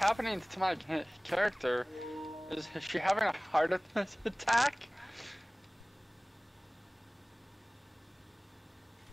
happening to my character? Is she having a heart attack?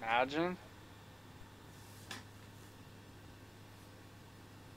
Imagine.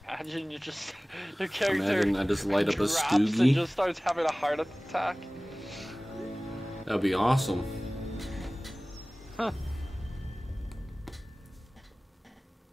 Imagine you just your character Imagine I just light up a drops and Stoogie. just starts having a heart attack. That'd be awesome.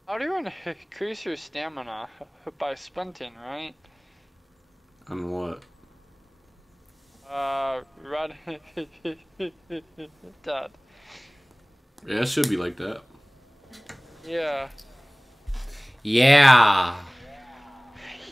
How do you want to increase your stamina? By sprinting, right? On what? Uh, red. Dead. Yeah, it should be like that. Yeah. Yeah.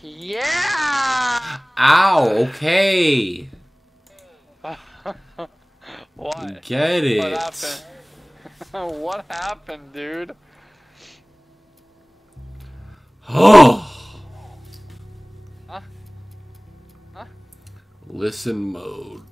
Yeah. Ow. Okay. what? Get it. What happened? what happened, dude? Oh. Huh? Huh? Listen mode.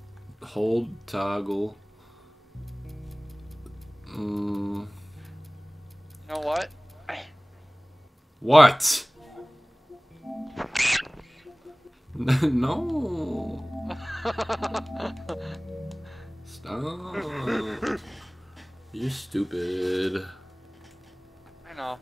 Hold toggle. Mm, You know what? what? no. Stop. You're stupid. I know.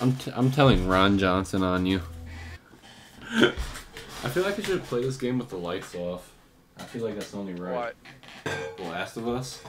I'm, t- I'm telling Ron Johnson on you. I feel like I should play this game with the lights off. I feel like that's only right. What? The Last of Us.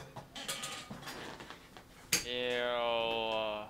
Ew.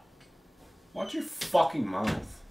Watch your fucking mouth.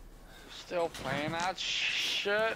Still playing that shit?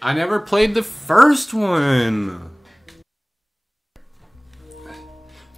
I never played the first one.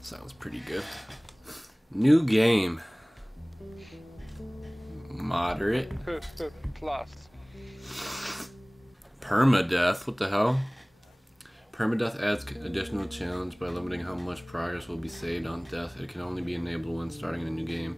Sounds pretty good. New game. Moderate. Plus. Permadeath. What the hell? Permadeath adds additional challenge by limiting how much progress will be saved on death. It can only be enabled when starting a new game.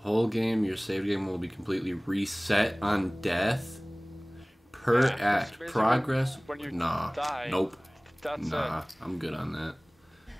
Whole game, your save game will be completely reset on death. Per Yeah, act. Progress? when you Nah. die. Nope. That's Nah. it. I'm good on that.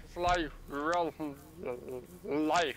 It's like real life.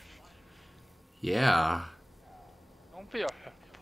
Yeah. Don't be a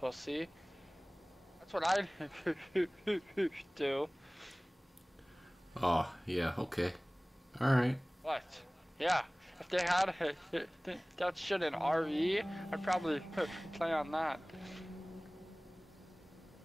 pussy. That's what I do. Oh, yeah, okay. Alright. What? Yeah. If they had that shit in RE, I'd probably play on that.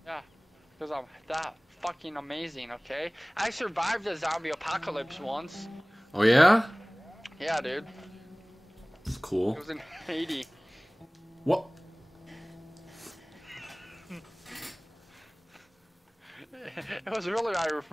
Yeah. Because I'm that fucking amazing, okay? I survived the zombie apocalypse once. Oh, yeah? Yeah, dude. It's cool. It was in Haiti. What? it was really ir-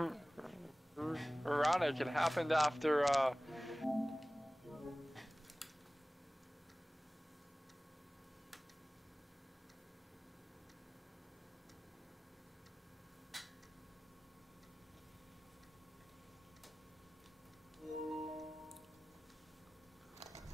ironic. It happened after, uh,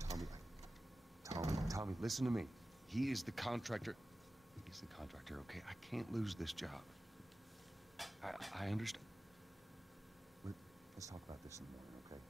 Tommy, Tommy, Tommy, listen to me. He is the contractor. He's the contractor, okay? I can't lose this job. I, I understand. Let, let's talk about this in the morning, okay?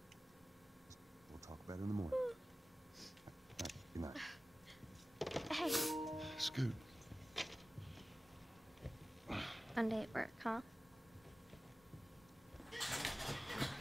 We'll talk about it in the morning. Good night. Hey, Scoot, Monday at work, huh? you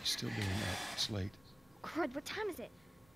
still doing that? It's late. Crud, what time is it?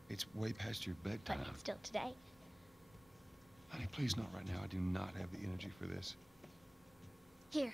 It's way past your But bedtime. it's still today. Honey, please not right now. I do not have the energy for this. Here,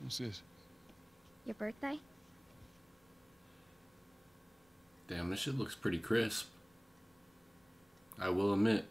What's this? your birthday? Damn, this shit looks pretty crisp. I will admit.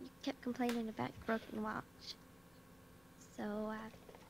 You kept complaining about your broken watch. So I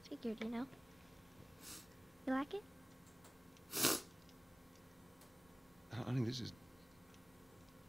figured, you know. You like it? Honey, this is.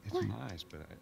It's What? nice, but I.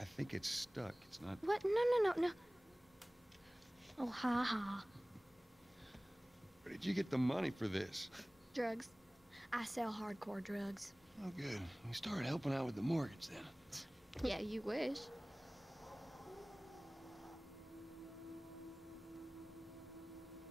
I think it's stuck. It's not. What? No, no, no, no. Oh, ha ha. Where did you get the money for this? Drugs. I sell hardcore drugs. Oh, good. You started helping out with the mortgage then. Yeah, you wish.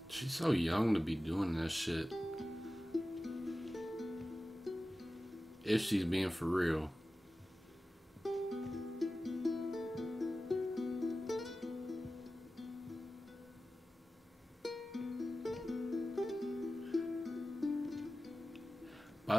She's so young to be doing this shit. If she's being for real.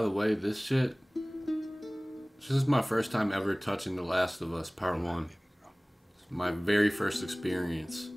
The way, this shit. This is my first time ever touching The Last of Us Part 1. It's my very first experience.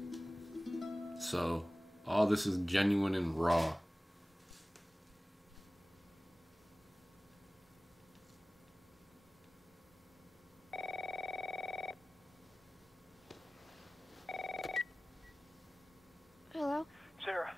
So, all this is genuine and raw. Hello? Sarah,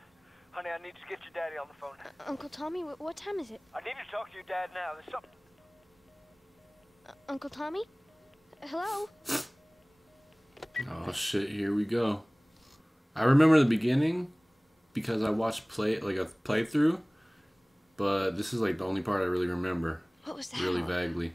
honey, I need to get your daddy on the phone. Uncle Tommy, wh- what time is it? I need to talk to your dad now. There's something. Uh, Uncle Tommy? Hello? Oh shit, here we go. I remember the beginning because I watched play like a playthrough, but this is like the only part I really remember, What was that? really vaguely.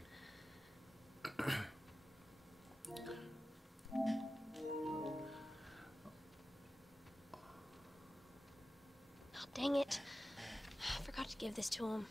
Oh, dang it. Forgot to give this to him.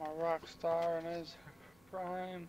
My rock star in his prime.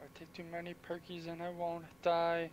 I take too many perkies and I won't die.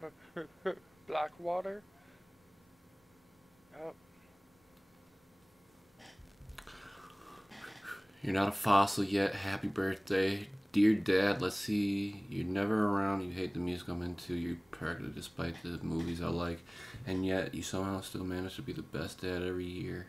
Blackwater. Yep. You're not a fossil yet. Happy birthday. Dear Dad, let's see. You're never around. You hate the music I'm into. You're pregnant despite the movies I like. And yet, you somehow still manage to be the best dad every year.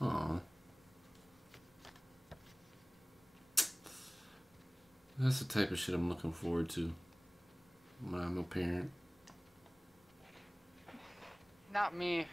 Aw. That's the type of shit I'm looking forward to when I'm a parent. Not me.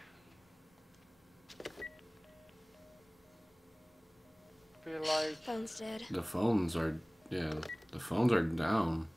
Be like, Phone's dead. The phones are, yeah, the phones are down.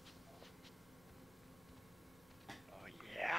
oh yeah,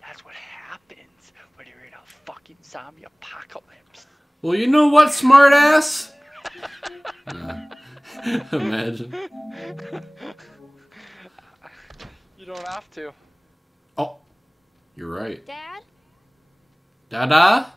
that's what happens when you're in a fucking zombie apocalypse. Well, you know what, smartass? Nah. Imagine. You don't have to. Oh, you're right. Dad? Dada?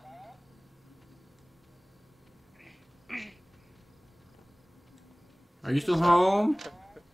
Are you still home?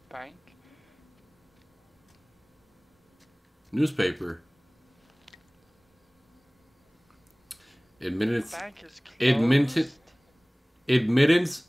Bank. Newspaper. Admittance. Bank is closed. Edmonton- Admittance.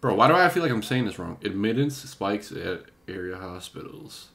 Bro, why do I feel like I'm saying this wrong? Admittance spikes at area hospitals.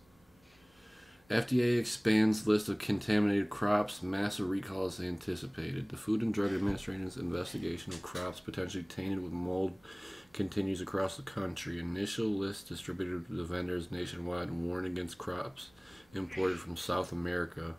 FDA expands list of contaminated crops. Massive recalls anticipated. The Food and Drug Administration's investigation of crops potentially tainted with mold continues across the country. Initial list distributed to the vendors nationwide warn against crops imported from South America.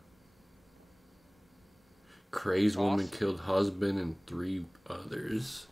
Crazed woman killed husband and three others.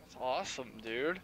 That's awesome, dude.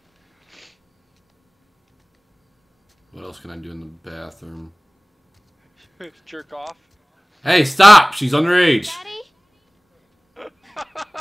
What else can I do in the bathroom? Jerk off. Hey, stop! She's underage.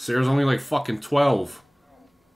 Sarah's only like fucking 12.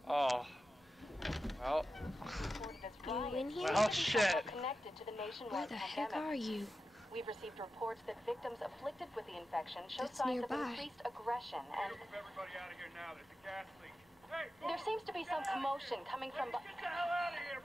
Oh. Well, You in here? well, shit. Connected the Where the heck are you? We've received reports that victims afflicted with the infection show That's signs of nearby. increased aggression and Everybody out of here now. There's a gas leak. Hey, there seems to be some commotion coming from get the hell out of here,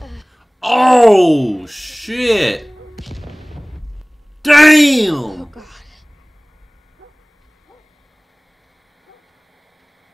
bro. Oh, shit. Oh, Damn! Oh, God.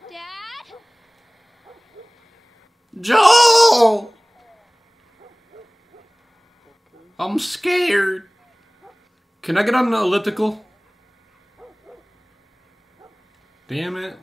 Dad? Joel! I'm scared. Can I get on the elliptical? Damn it.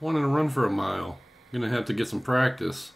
Wanted to run for a mile. Gonna have to get some practice.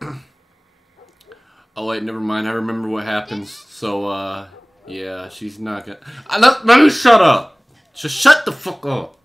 oh wait, never mind. I remember what happens. So, uh, yeah, she's not gonna. Uh, let, let me shut up. Just shut the fuck up.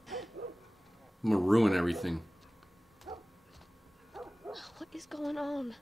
I'm gonna ruin everything. What is going on?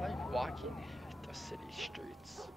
Like walking the city streets.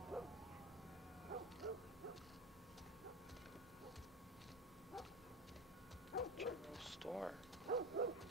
General store.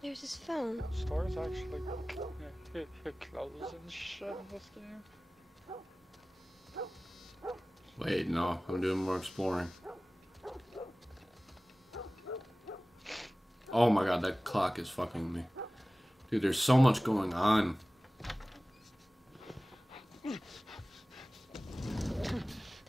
There's his phone. Stores actually close and shit in this game. Wait, no, I'm doing more exploring. Oh my god, that clock is fucking with me. Dude, there's so much going on.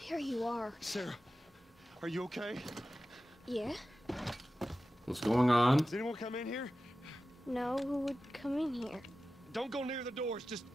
There you are. Sarah, are you okay? Yeah? What's going on? Does anyone come in here? No, who would come in here? Don't go near the doors. Just,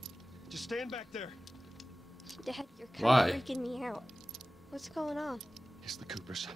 just stand back there. Dad, you're kind Why? of freaking me out. What's going on? It's the Coopers.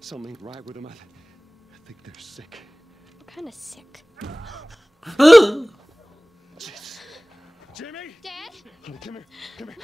Something ain't right with them. I, th- I think they're sick. I'm kind of sick. Jimmy! Dad? Come here. Come here.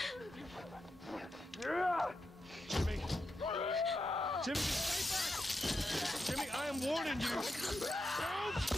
Jimmy. Jimmy, stay back. Jimmy, I am warning you. Don't.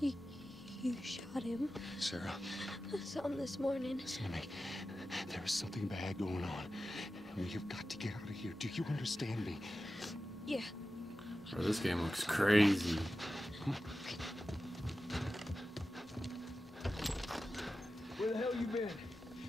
You, you shot him. Sarah, I saw him this morning. listen to me. There is something bad going on. We have got to get out of here. Do you understand me? Yeah. Bro, this game looks crazy. Where the hell you been?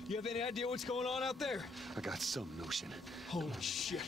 You have any idea what's going on out there? I got some notion. Holy shit.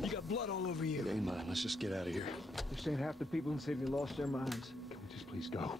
You got blood all over It you. ain't mine. Let's just get out of here. This ain't half the people in the city lost their minds. Can we just please go?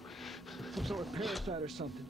Some sort of parasite or something.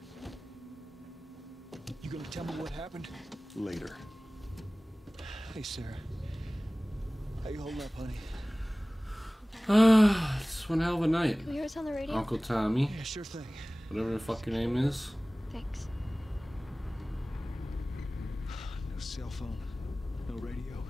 You gonna tell me what happened? Later. Hey, Sarah. How you holding up, honey? Ah, it's one hell of a night. Can we hear us on the radio? Uncle Tommy, Yeah, sure thing. whatever the fuck your name is. Thanks. No cell phone. No radio.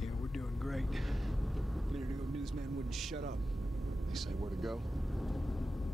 Yeah, we're doing great. A minute ago, newsman wouldn't shut up. They say where to go?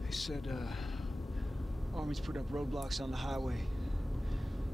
They said, uh, Army's put up roadblocks on the highway.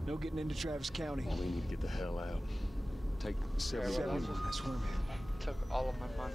No getting into Travis County. Well, we need to get the hell out. Take seven. Yeah, Seven, that's where I'm at. Took all of my money.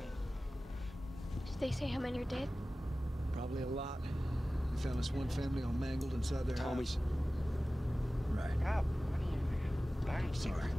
Did they say how many are dead? Probably a lot. They found this one family all mangled inside their Tommy. house. Right. God, what are you bang Sorry.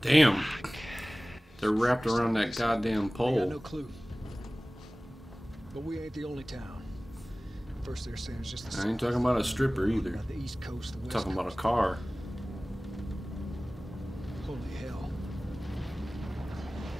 Damn. They're wrapped around that goddamn We got pole. no clue. But we ain't the only town. First they're saying it's just the I ain't talking about a stripper either. About the east coast, the west talking about a car. Holy hell.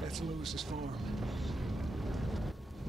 That's Lewis's farm.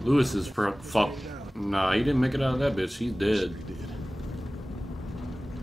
Lewis is pro- fuck. Nah, he didn't make it out of that bitch. He's dead. We did.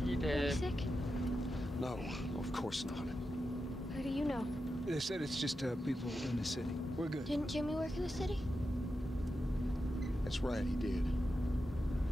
He Are you did. sick? No, of course not. How do you know? They said it's just uh, people in the city. We're good. Didn't Jimmy work in the city? That's right, he did.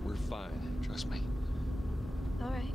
We're fine. Trust me. All right.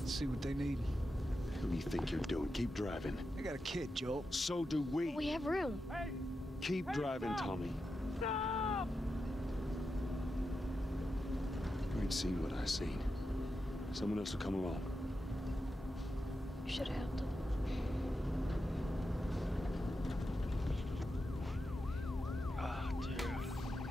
Let's see what they need. Who do you think you're doing? Keep driving. I got a kid, Joel. So do we. We have room. Hey. Keep driving, Tommy. Stop! You ain't seen what I seen. Someone else will come along. You should have helped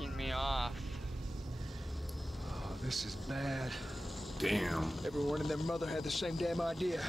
Sucking me off. Oh, this is bad. Damn. Everyone and their mother had the same damn idea.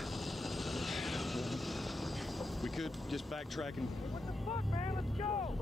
We could just backtrack and. What the fuck, man? Let's go!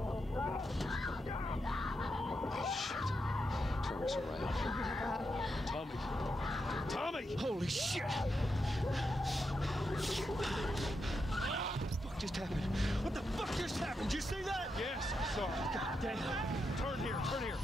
Shit. Turn us around. Tommy. Tommy! Holy shit! What just happened? What the fuck just happened? Did you see that? Yes, I saw it. God damn. Turn here, turn here.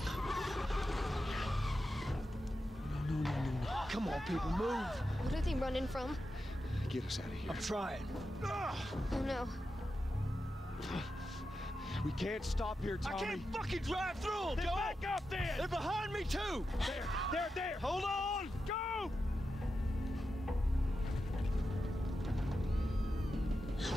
No, no, no, no. Come on, people, move. What are they running from? Get us out of here. I'm trying. Oh no. We can't stop here, Tommy. I can't fucking drive through them, Then Joel. back up then! They're behind me, too. There, there, there!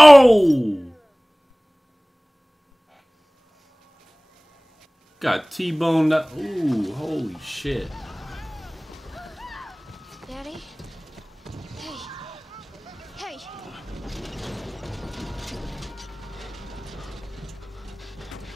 Oh! Got T-boned. up- Ooh, holy shit. Daddy? Hey. Hey.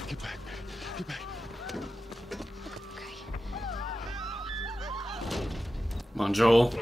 Get back. Get back. Okay. Come on, Joel.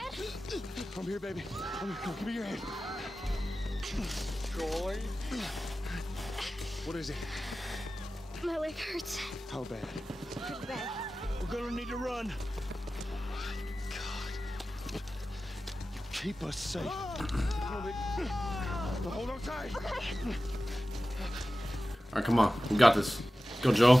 Got this. Go, Joe.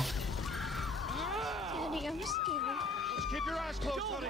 Daddy, I'm. Just keep your eyes closed, honey.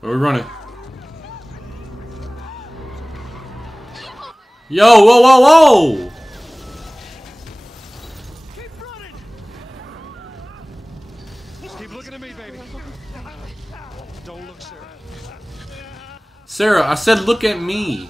Where are we running? Yo, whoa, whoa, whoa! Keep running. Just keep looking at me, baby. Don't look, Sarah. Sarah, I said look at me.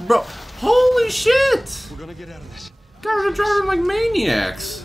Bro, holy shit! We're gonna get out of this. Guys are driving like maniacs.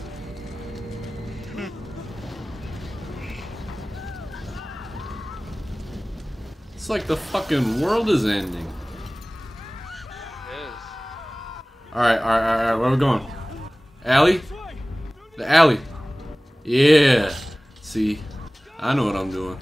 It's like the fucking world is ending. Alright, alright, alright, where are we going? Alley? The alley. Yeah. See, I know what I'm doing.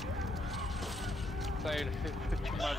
Played too much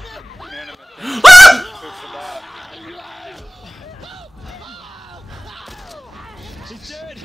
anime. Good for that. He's dead.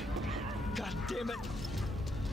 God damn it.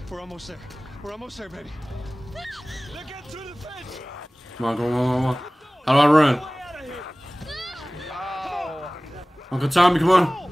We're almost there. We're almost there, baby. They're getting through the fence. Come on, come on, come on. How do I run? Way out of here. Oh. Uncle Tommy, come on.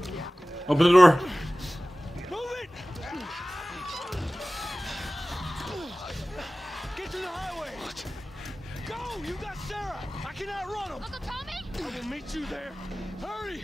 Open the door. Move it. Get to the highway. Go. You got Sarah. I can outrun him. Uncle Tommy? I will meet you there. Hurry.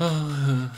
Let's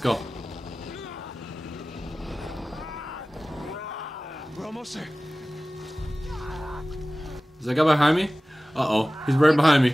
go. We're almost there. Is that guy behind me? Uh oh, he's right behind me.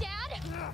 Dad?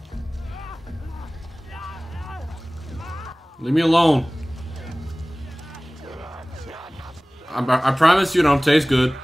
Leave me alone. I, I promise you, it don't taste good.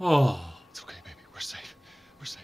Oh, It's okay, baby. We're safe. We're safe.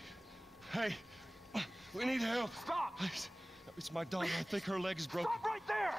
Hey, we need help. Stop. Please. It's my daughter. I think her leg is broken. Stop right there!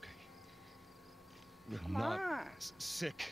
Okay. We're not s- sick.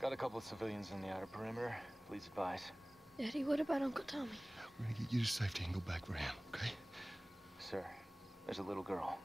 Got a couple of civilians in the outer perimeter. Please advise. Daddy, what about Uncle Tommy? We're gonna get you to safety and go back for him, okay? Sir, there's a little girl.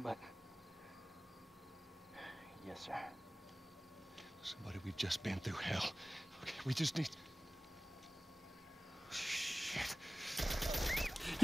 But... Yes, sir. Somebody, we've just been through hell. Okay, we just need.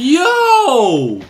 Yo!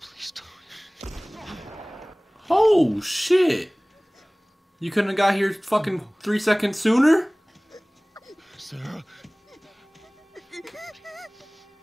Please don't. Oh shit! You couldn't have got here fucking three seconds sooner? Sarah.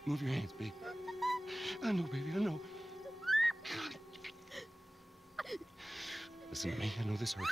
Move your hands, baby. I know, baby, I know. Listen to me. I know this hurts.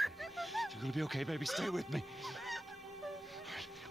You're gonna be okay, baby. Stay with me.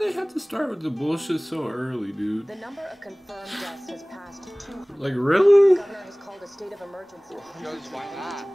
They have to start with the bullshit so early, dude? The number of confirmed deaths has passed 200. Like, really? The governor has called a state of emergency. Because why not?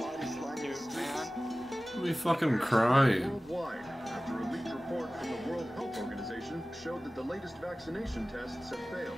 Dude, man. Let me fucking crying. Worldwide, after a leaked report from the World Health Organization showed that the latest vaccination tests have failed.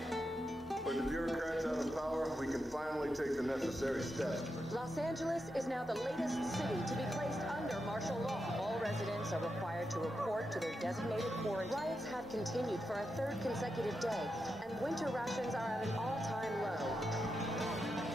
With the bureaucrats out of power, we can finally take the necessary steps. Los Angeles is now the latest city to be placed under martial law. All residents are required to report to their designated quarantine. Riots have continued for a third consecutive day, and winter rations are at an all-time low.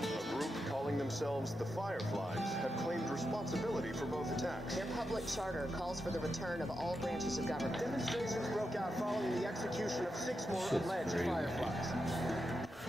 A group calling themselves the Fireflies have claimed responsibility for both attacks. Their public charter calls for the return of all branches of government. Demonstrations broke out following the execution of six more alleged. Fireflies.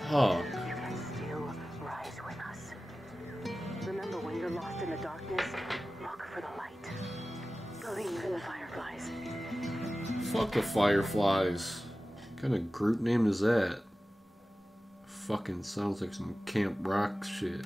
Fuck. The Fireflies. What kind of group name is that? Fucking sounds like some Camp Rock shit.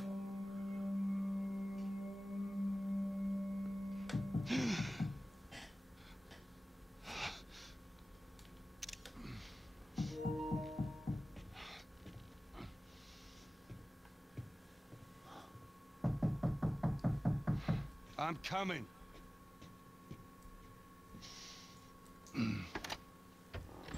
I'm coming.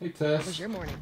Hey How Tess. was your morning?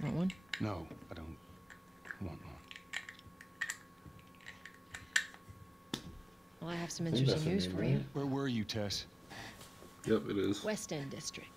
Want one? No, I don't want one. Well, I have some I think that's interesting news for you. Where were you, Tess? Yep, it is. West End District.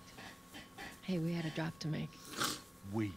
Hey, we had a drop to make. We.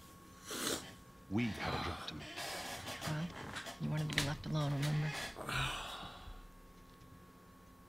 We had a drop to make. Well, you wanted to be left alone, remember?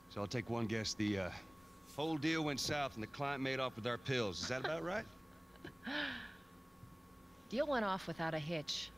So I'll take one guess. The uh, whole deal went south and the client made off with our pills. Is that about right? Deal went off without a hitch.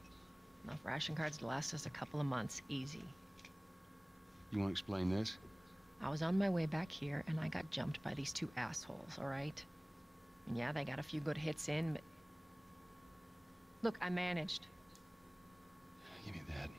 Enough ration cards to last us a couple of months, easy. You want to explain this? I was on my way back here and I got jumped by these two assholes, all right? And yeah, they got a few good hits in, but. Look, I managed. Give me that.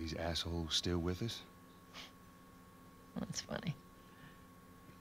These assholes still with us? That's funny.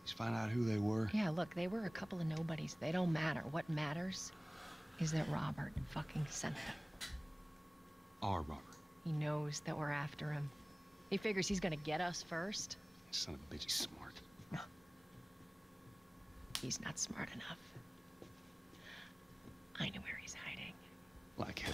Let's find out who they were. Yeah, look, they were a couple of nobodies. They don't matter. What matters is that Robert fucking sent them. Our Robert. He knows that we're after him. He figures he's gonna get us first. Son of a bitch, he's smart. He's not smart enough. I know where he's hiding. Like hell.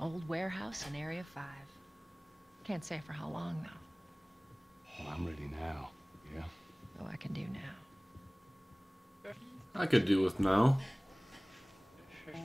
Old warehouse in Area 5. Can't say for how long, though. Well, I'm ready now. Yeah? Oh, I can do now. I could do with now.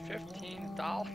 Fifteen dollars.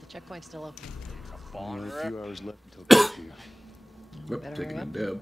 The checkpoint's still open. Bond Only a few hours left until curfew. Yep, Better taking hurry a up. dab.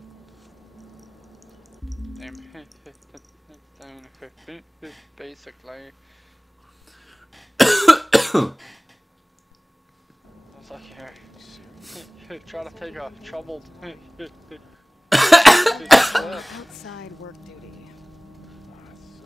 Basically. It's like you're trying to take a troubled. Outside work duty.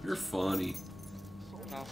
You're funny. no.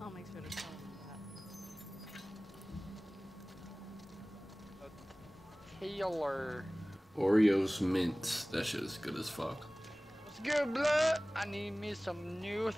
I'll make sure to tell them that. Healer. Oreos mint. That shit is good as fuck. What's good, blood? I need me some new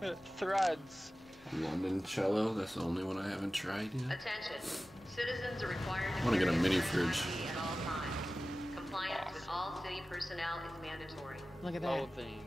th threads. London cello. That's the only one I haven't tried yet. Attention. Citizens are required I wanna get a mini fridge. At all times. Compliance with all city personnel is mandatory. Look at that. Loathing.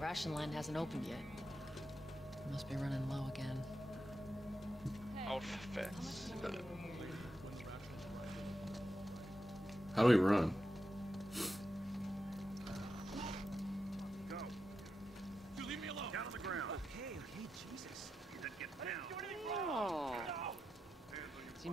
Ration line hasn't opened yet. Must be running low again. Outfits. How do we run?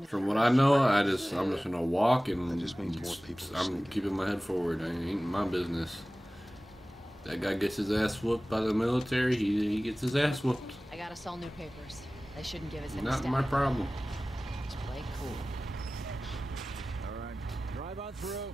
From what I know, I just I'm just gonna walk and That just means more people I'm sleeping. keeping my head forward. I ain't my business. That guy gets his ass whooped by the military. He he gets his ass whooped. I got us all new papers. They shouldn't give us any Not static. my problem. Just play cool. All right, drive on through.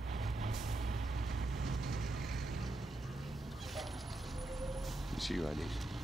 You see your ID.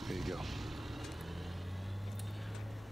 There you go.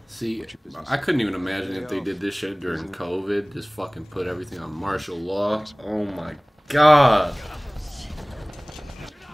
See, I couldn't even imagine if they did this shit during mm-hmm. COVID. Just fucking put everything on martial law. Oh my god.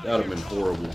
That would have been horrible.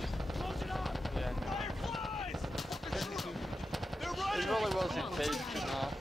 It really wasn't baked enough,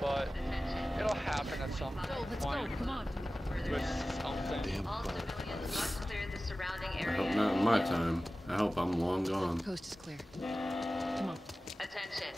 but it'll happen at some point. With something. All civilians must clear the surrounding I area. hope not in my time. I hope I'm long gone. Coast is clear. Come on. Attention.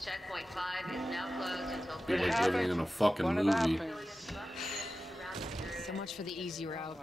Checkpoint 5 is now closed until Feel like living in a fucking movie. So much for the easy route.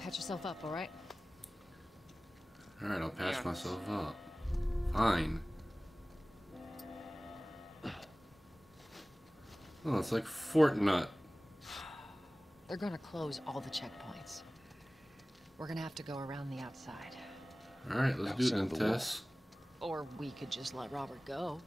Patch yourself up, all right? Alright, I'll patch myself up. Fine. Oh, it's like Fortnite. They're gonna close all the checkpoints. We're gonna have to go around the outside. Alright, let's do it then, Outside wall. Tess. Or we could just let Robert go.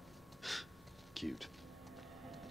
Cute.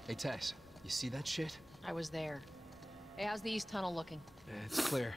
Hey, Tess, you see that shit? I was there. Hey, how's the east tunnel looking? It's clear.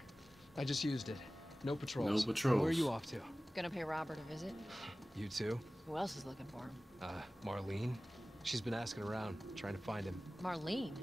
I just used it. No patrols. No patrols. Where are you off to? Gonna pay Robert a visit? You too? Who else is looking for him? Uh, Marlene? She's been asking around, trying to find him. Marlene?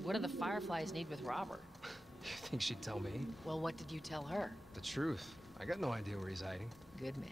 W- What do the Fireflies need with Robert? You think she'd tell me? Well, what did you tell her? The truth. I got no idea where he's hiding. Good man.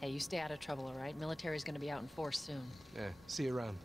Hey, you stay out of trouble, all right? Military's gonna be out in force soon. Yeah, see you around.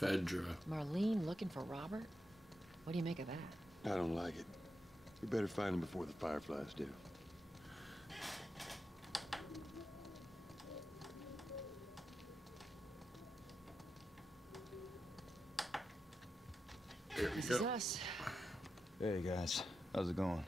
Fedra. Marlene looking for Robert? What do you make of that? I don't like it. We better find him before the Fireflies do. There we is us. Hey guys, how's it going?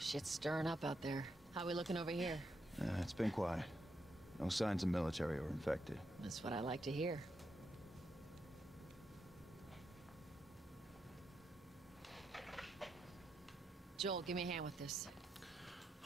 Shit's stirring up out there. How we looking over here? Uh, it's been quiet. No signs of military or infected. That's what I like to hear. Joel, give me a hand with this.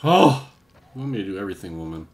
Oh! You want me to do everything, woman.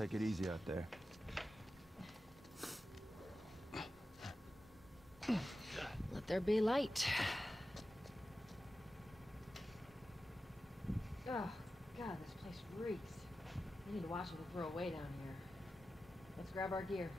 Take it easy out there. Let there be light. Oh, God, this place reeks. We need to watch what we throw away down here. Let's grab our gear.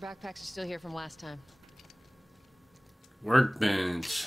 Backpacks are still here from last time. Workbench.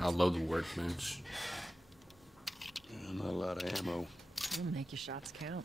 I love the workbench. Not a lot of ammo. You'll make your shots count.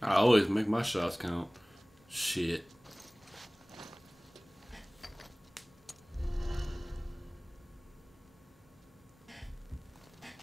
I always make my shots count. Shit.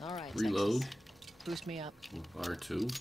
All right, Reload. Texas. Boost me up. R2.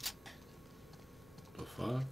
The fuck?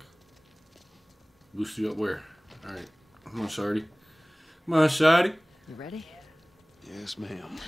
Boost you up where? Alright. Come on, Shardy. Come on, Shardy. You ready? Yes, ma'am.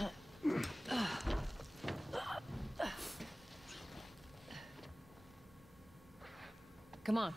Come on.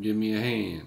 Give me a hand.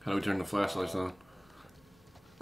How do we turn the flashlights on?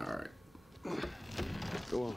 Alright. Go on.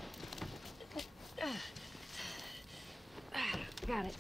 Got it.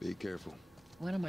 Be careful.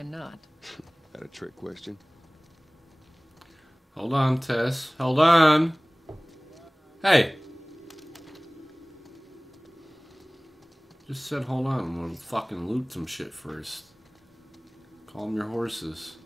When not? That a trick question? Hold on, Tess. Hold on. Hey. Just said hold on. I'm gonna fucking loot some shit first. Calm your horses.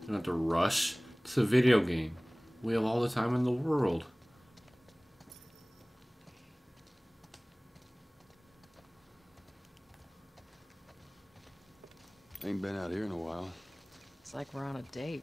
You don't have to rush. It's a video game. We have all the time in the world. Ain't been out here in a while. It's like we're on a date.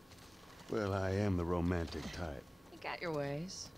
Well, I am the romantic type. You got your ways.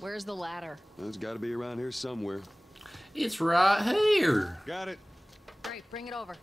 Where's the ladder? Well, it's got to be around here somewhere. It's right here. Got it. Great, bring it over.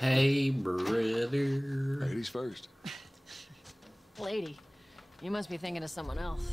Hey, brother. Ladies first. Lady, you must be thinking of someone else.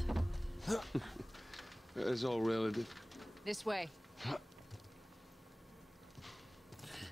That's all relative. This way.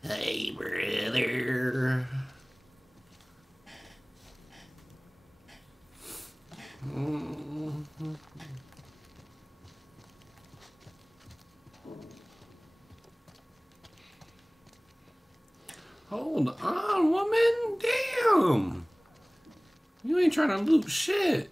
Hey, brother. Hold on, woman. Damn. You ain't trying to loot shit.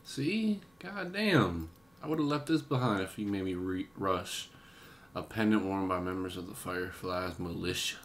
See? Goddamn. I would have left this behind if you made me rush. A pendant worn by members of the Fireflies militia.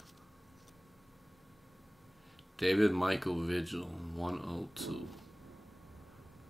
David Michael Vigil, 102.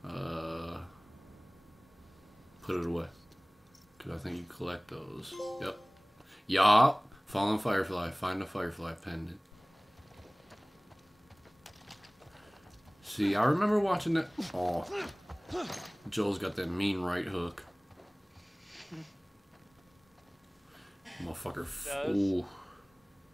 Uh, put it away. Because I think you collect those. Yep. Yup. Fallen Firefly. Find the Firefly pendant. See, I remember watching that. Oh. Joel's got that mean right hook. Motherfucker. Does? Ooh.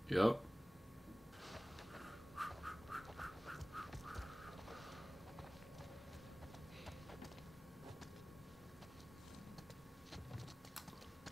Yep.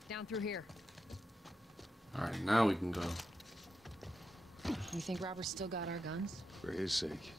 Down through here. Alright, now we can go. You think Robert's still got our guns? For his sake,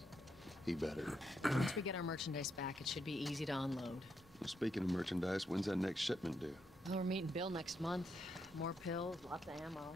he better. Once we get our merchandise back, it should be easy to unload. Well, speaking of merchandise, when's that next shipment due? Well, we're meeting Bill next month. More pills, lots of ammo.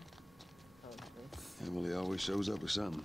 Emily always shows up with something.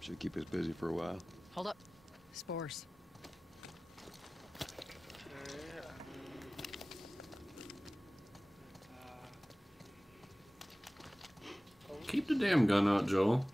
Should keep us busy for a while. Hold up. Spores. Damn gun out, Joel.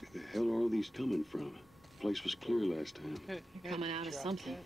Where the hell are all these coming from? The Place was clear last time. Coming out of something.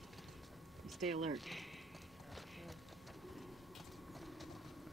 Stay alert.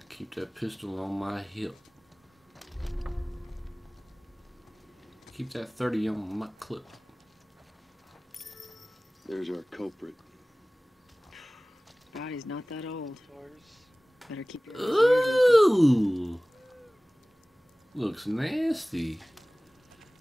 Keep that pistol on my hip. Keep that 30 on my clip. There's our culprit. Body's not that old. Better keep your Ooh! Looks nasty.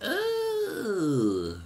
Ooh!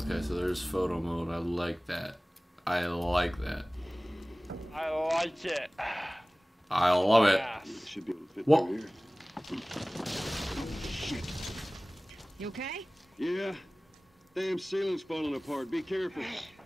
Okay, so there's photo mode. I like that. I like that. I like it. I love it. Should be able to fit What? through here. You okay? Yeah. Damn ceiling's falling apart. Be careful.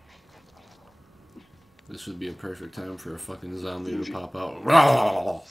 This would be a perfect time for a fucking zombie to pop out.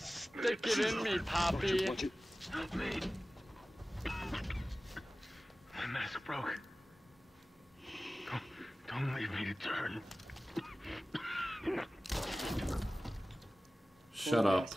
Stick it in me, Poppy. Help me. My mask broke. Don't, don't leave me to turn. Shut up.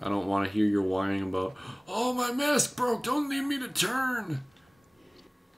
I don't want to hear your whining about, oh, my mask broke, don't leave me to turn.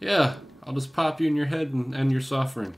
Yeah, I'll just pop you in your head and end your suffering.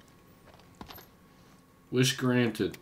Wish granted.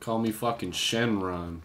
Call me fucking Shenron.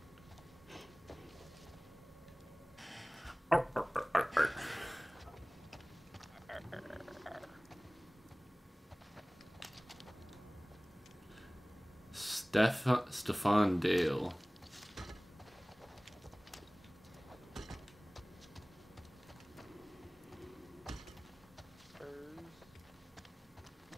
Steph Stefan Dale.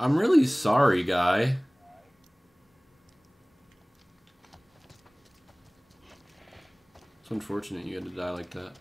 I'm really sorry, guy. It's unfortunate you had to die like that.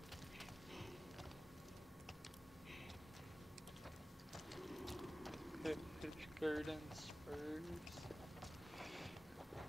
And spurs.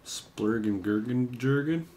Splurg and Gurgen Jurgen.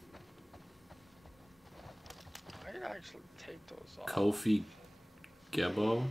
I could actually take those off. Kofi Gebo.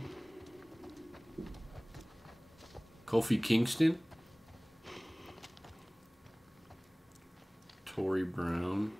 Kofi Kingston. Tory Brown.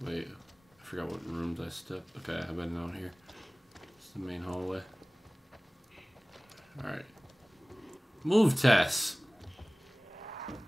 Wait, I forgot what rooms I stepped. Okay, I've been out here. It's the main hallway. Alright. Move, Tess!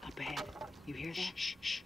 Up ahead. You hear that? Shh, shh.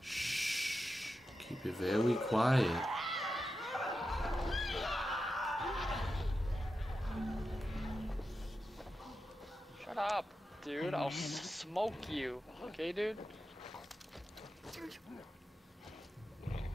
Shh. Keep it very quiet. Shut up, dude. I'll smoke you. Okay, dude?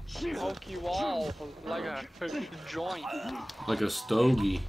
Smoke you all like a joint. Like a stogie.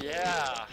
Yeah.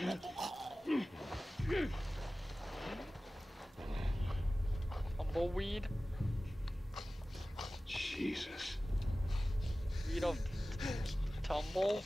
Tumbleweed? Jesus. Weed of tumbles?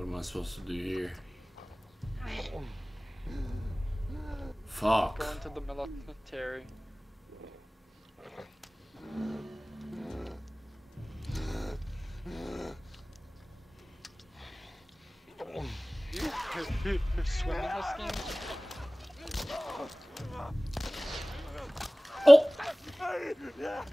What am I supposed to do here? Fuck. Going to the military. You swim in this game? Oh!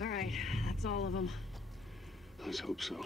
All right, that's all of them. Let's hope so.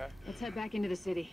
Okay. Let's head back into the city.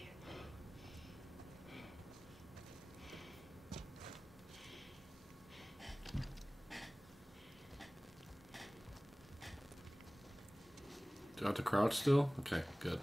Do I have to crouch still? Okay, good.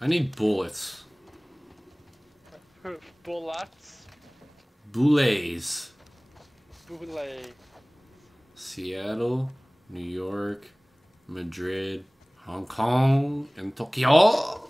I need bullets. Bullets? Boulets. Boule. Seattle, New York, Madrid, Hong Kong, and Tokyo.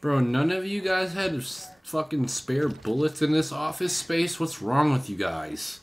Bro, none of you guys had fucking spare bullets in this office space? What's wrong with you guys?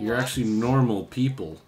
You're actually normal people.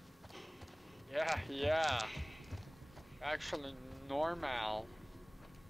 Yeah, yeah. Actually, normal.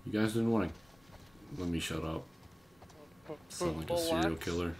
You guys didn't want to let me shut up. Sound like a serial killer.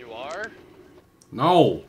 You are? No!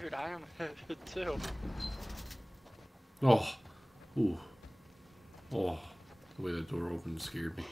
Dude, I am too. Oh. Ooh. Oh. The way the door opened scared me.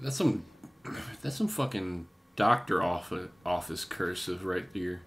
That's some that's some fucking doctor office office cursive right there.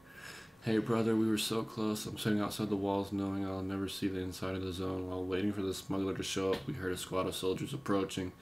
Hey brother, we were so close. I'm sitting outside the walls knowing I'll never see the inside of the zone. While waiting for the smuggler to show up, we heard a squad of soldiers approaching.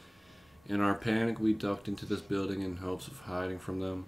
In our panic, we ducked into this building in hopes of hiding from them.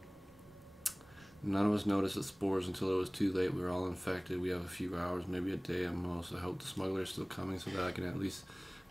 None of us noticed the spores until it was too late. We were all infected. We have a few hours, maybe a day at most. I hope the smuggler is still coming so that I can at least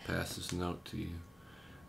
pass this note to you.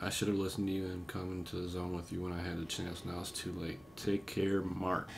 I should have listened to you and come into the zone with you when I had the chance. Now it's too late. Take care, Mark.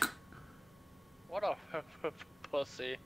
What a pussy.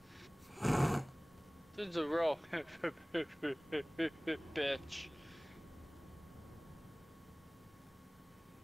Dude's a real bitch.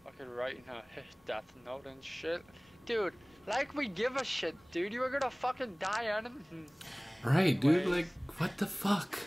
Fucking writing a death note and shit. Dude, like we give a shit, dude. You were gonna fucking die on him. Hmm. Right, dude. Like, what the fuck?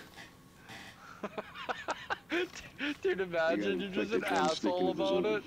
Dude, imagine you're just an infected asshole about it.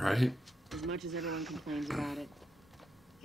Right? As much as everyone complains about it,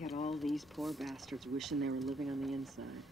got all these poor bastards wishing they were living on the inside.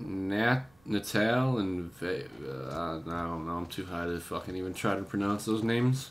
Nat, Natal, and uh, I don't know. I'm too high to fucking even try to pronounce those names.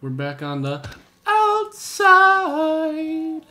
We're back on the outside.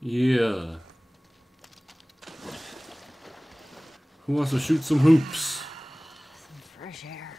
Yeah. Who wants to shoot some hoops? Some Fresh air.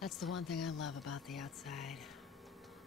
That's the one thing I love about the outside.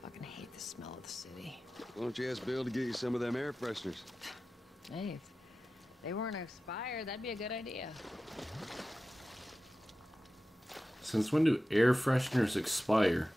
Fucking hate the smell of the city. Why don't you ask Bill to get you some of them air fresheners? Hey, if they weren't expired, that'd be a good idea. Since when do air fresheners expire?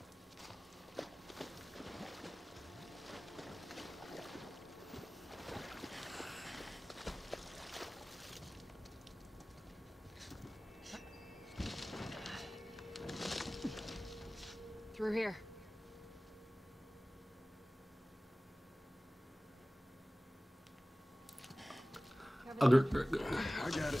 I got it.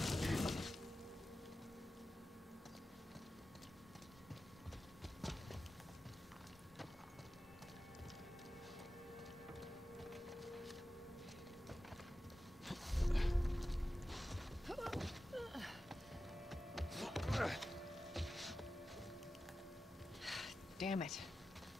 Damn it.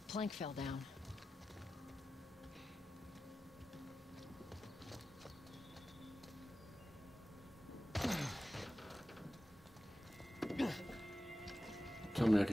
Plank fell down.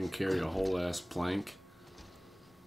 Can carry a whole ass plank.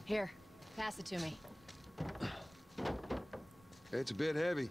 Here, pass it to me. It's a bit heavy.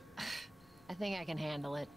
I think I can handle it.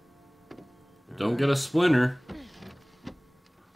Don't get a splinter.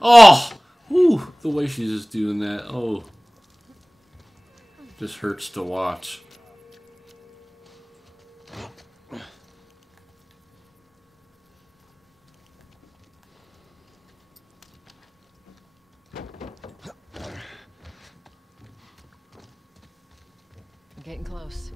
Oh! Whew, the way she's just doing that. Oh. Just hurts to watch. I'm getting close.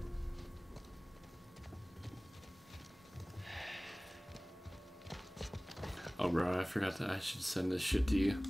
Oh, bro, I forgot that I should send this shit to you.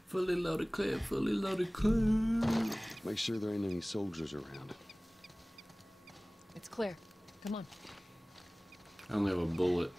fully loaded clip, fully loaded clip. Make sure there ain't any soldiers around. It's clear. Come on. I only have a bullet.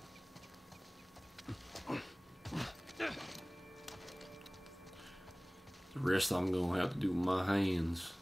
The rest I'm gonna have to do with my hands.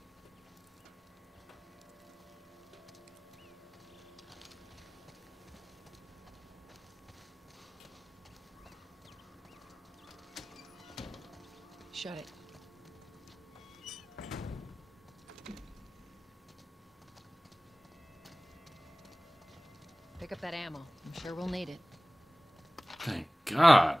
God.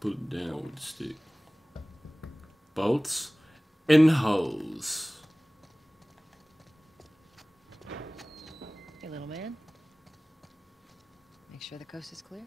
Put it down with the stick. Boats and hoes. Hey, little man. Make sure the coast is clear.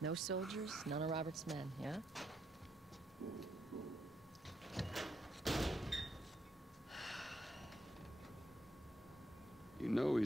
No soldiers, none of Robert's men, yeah?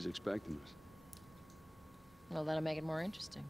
You expecting us. Well, that'll make it more interesting.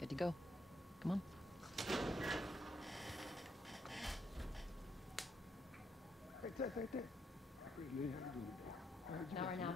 Good to go. Come on. Hey, Tess, hey, Tess. Not right now,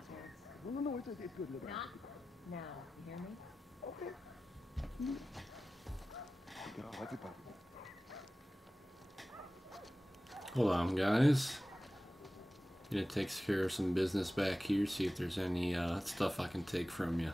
No, no, no, it's, it's good. Look, Not now. You hear me? Okay. I like it, Papa. Hold on, guys. Gonna take care of some business back here, see if there's any uh, stuff I can take from you.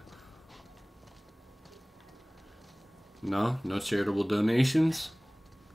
No? No charitable donations?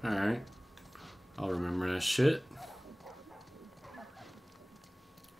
Alright. I'll remember that shit.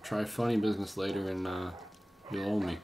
Try funny business later and uh, you'll owe me.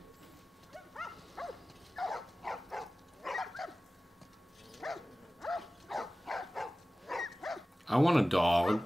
I want a dog.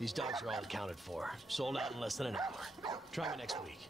Sorry, man. These dogs are all accounted for. Sold out in less than an hour. Try me next week.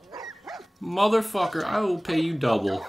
Motherfucker, I will pay you double.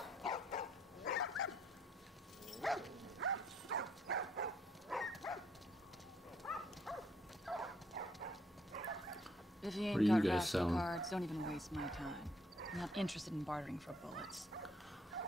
If you What ain't are you got guys selling? cards, don't even waste my time. I'm not interested in bartering for bullets.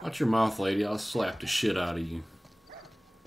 Watch your mouth, lady. I'll slap the shit out of you.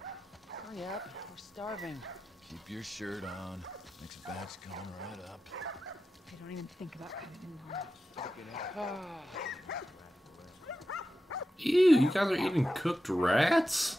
Hurry up, we're starving. Keep your shirt on. Next batch coming right up. I don't even think about cutting anymore. Ew, you guys are eating cooked rats?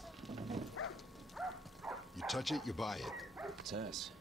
You touch it, you buy it. Tess,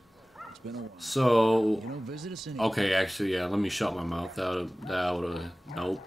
it's been a while. So, You know, visit us any- okay, actually, yeah. Let me shut my mouth. That would, that would have, nope.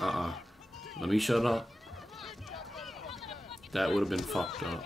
Uh-uh. Let me shut up. That would have been fucked up.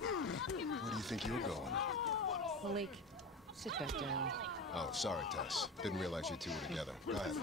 Where do you think you're going? Malik, sit back down. Oh, sorry, Tess. Didn't realize you two were together. Go ahead.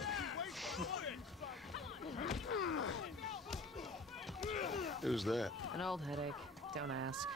Who's that? An old headache. Don't ask.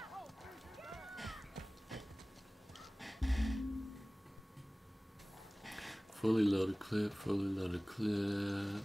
Fully loaded clip, fully loaded clip.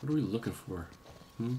What are we looking for? Hmm?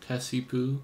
Tassipu?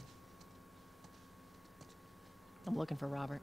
I'm looking for Robert.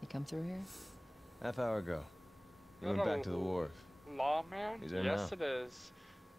He come through here? Half hour ago. He went back to the wharf. Lawman? He's there yes, now. it is.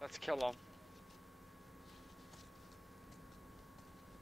Let's kill him.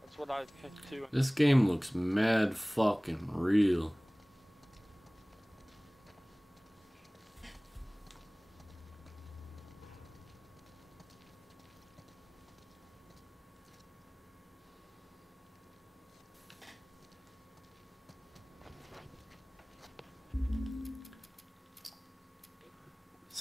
That's what I think too. This game looks mad fucking real.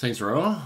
Saints Row?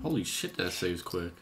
Holy shit, that saves quick.